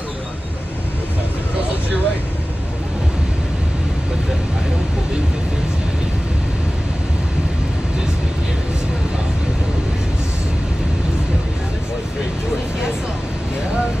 Goes up right. But I don't believe that there's any Disney the Yeah.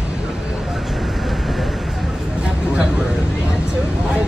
Captain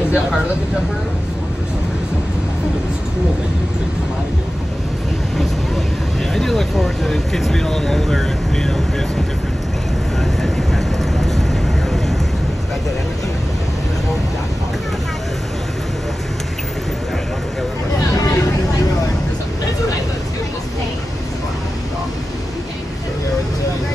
is that part of the Contemporary? Yeah, I do look forward to kids being a little older and being able to do some different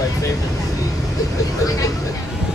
my favorite seat.